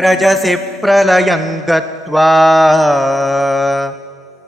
रजसि प्रलयं गत्वा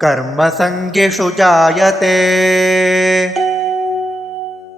कर्मसङ्गिषु जायते।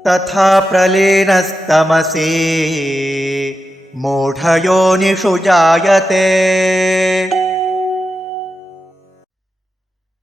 तथा प्रलीनस्तमसि मूढयोनिषु जायते।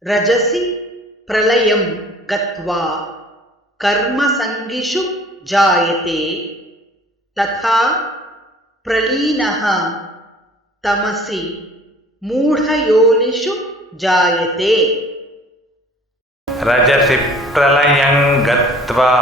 रजसि प्रलयं गत्वा कर्मसङ्गिषु जायते। तथा प्रलीनः तमसि मूढयोनिषु जायते। रजसि प्रलयं गत्वा।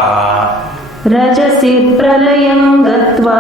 रजसि प्रलयं गत्वा।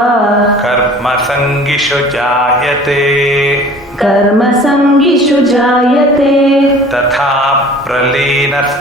कर्मसङ्गिषु जायते। कर्मसङ्गिषु जायते। तथा प्रलीनस्तमसि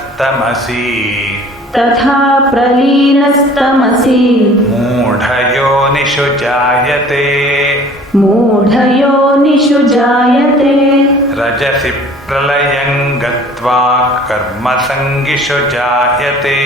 तथा प्रलीनस्तमसि। मूढयोनिषु जायते। मूढयोनिषु जायते। रजसि प्रलयं गत्वा कर्मसङ्गिषु जायते।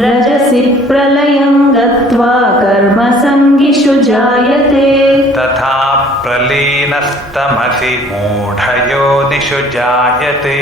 रजसि प्रलयं गत्वा कर्मसङ्गिषु जायते। तथा प्रलीनस्तमसि मूढयोनिषु जायते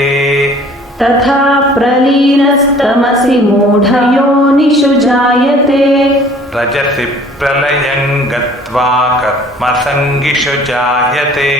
तथा प्रलीनस्तमसि मूढयोनिषु जायते। रजसि प्रलयं गत्वा कर्मसङ्गिषु जायते।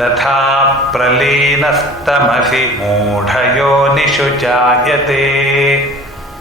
तथा प्रलीनस्तमसि मूढयोनिषु जायते।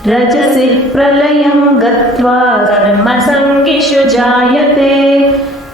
रजसि प्रलयं गत्वा कर्मसङ्गिषु जायते।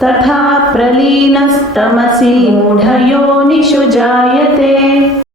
तथा प्रलीनस्तमसि मूढयोनिषु जायते